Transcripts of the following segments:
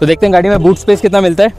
तो देखते हैं गाड़ी में बूट स्पेस कितना मिलता है।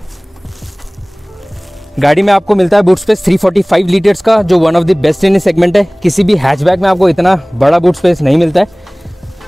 गाड़ी में आपको मिलता है बूट स्पेस 345 लीटर्स का, जो one of the best in segment है। किसी भी हैचबैक में आपको इतना बड़ा बूट स्पेस नहीं मिलता है।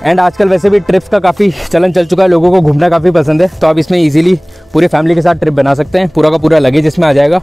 एंड आजकल वैसे भी ट्रिप्स का काफ़ी चलन चल चुका है, लोगों को घूमना काफ़ी पसंद है। तो आप इसमें इजीली पूरी फैमिली के साथ ट्रिप बना सकते हैं, पूरा का पूरा लगेज इसमें आ जाएगा।